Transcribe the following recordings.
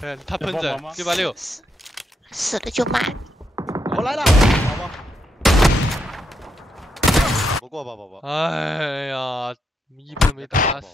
嗯，他喷子六八六，死了就骂。我来了，宝宝。不过吧，宝宝。哎呀，一分没打死。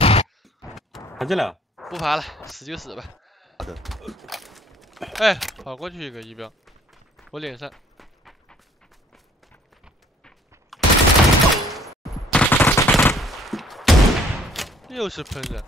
看见了。不爬了，死就死吧。哎，跑过去一个一标，我脸上。又是喷人！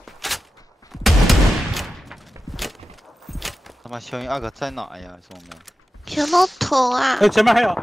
妈，小云二哥在哪呀，兄弟？全都头啊！哎，前面还有！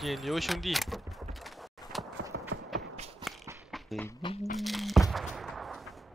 野牛兄弟。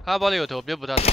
他包里有头，别补他头。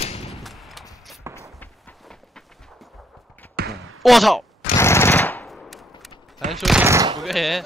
我操！咱兄弟五个人。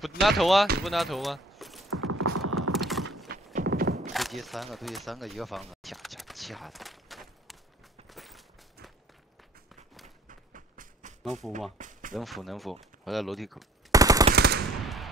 不拿头啊？你不拿头吗？对三个，对接三个，一个房子，掐掐掐的。能扶吗？能扶能扶，我在楼梯口。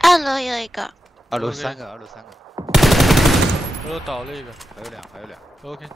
二楼有一个。二楼三个，二楼三个。二楼倒了一个，还有俩，还有俩。OK。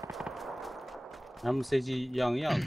MCG 样样。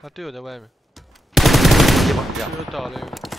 他队友在外面。一绑架。又倒了一个。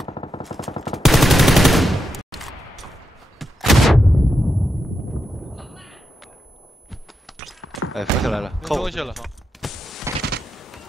哎，扶起来了，扣过去了。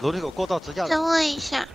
楼梯口过道支架。等我一下。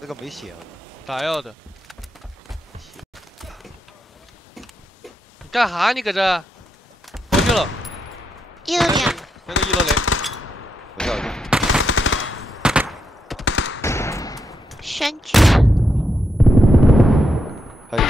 那个没血了。打药的。你干哈你搁这？过去了。一楼两。那个一楼雷。我掉下。旋转。还有。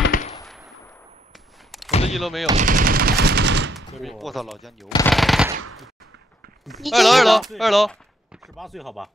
我的一楼没有。我操，老姜牛！二楼，二楼，二楼。十八岁好吧？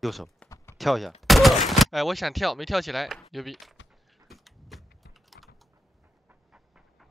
右手，跳一下。哎，我想跳，没跳起来，牛逼。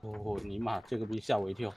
哦，尼玛，这个逼吓我一跳。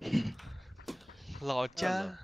老姜，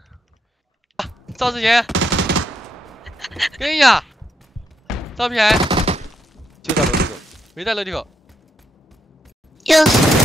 赵志杰，跟一下，照片。就在楼梯口，没在楼梯口。又。嘿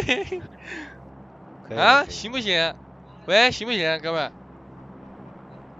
啊，行不行？喂，行不行，哥们？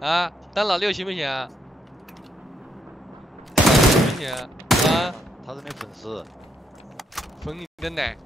啊，当老六行不行？行不行？啊？他是你粉丝，粉你的奶！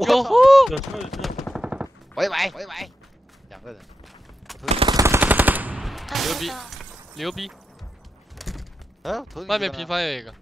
哟吼！有车有车！喂喂喂喂，两个人，牛逼牛逼！啊，外面平房有一个，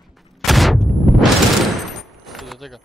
就是这个。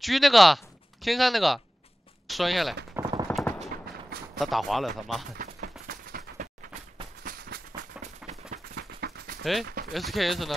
狙那个，天上那个，摔下来，他打滑了，他妈！哎，SKS 呢？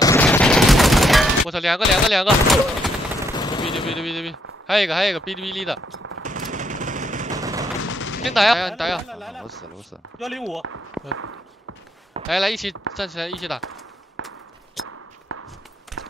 我操，两个两个两个，牛逼牛逼牛逼牛逼！还有一个还有一个哔哩哔哩的，先打呀打呀！我死了我死了！幺零五，来来一起站起来一起打！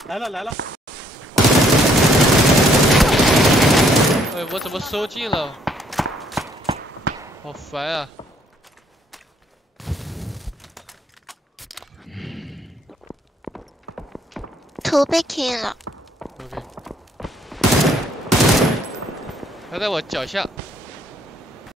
来了来了！哎，我怎么收进了？好烦啊！头被 kill 了。OK。他在我脚下，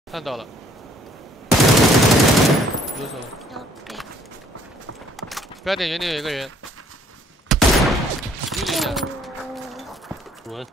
看到了。右手。不要点，原点有一个人。晕一下。稳。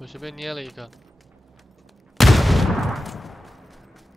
我随便捏了一个，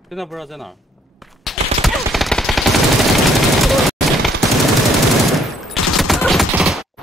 现在不知道在哪儿。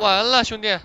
完了，兄弟，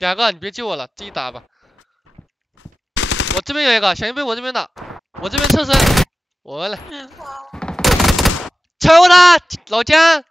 两个，你别救我了，自己打吧。我这边有一个，小心被我这边打。我这边侧身，我了，抽他，老姜。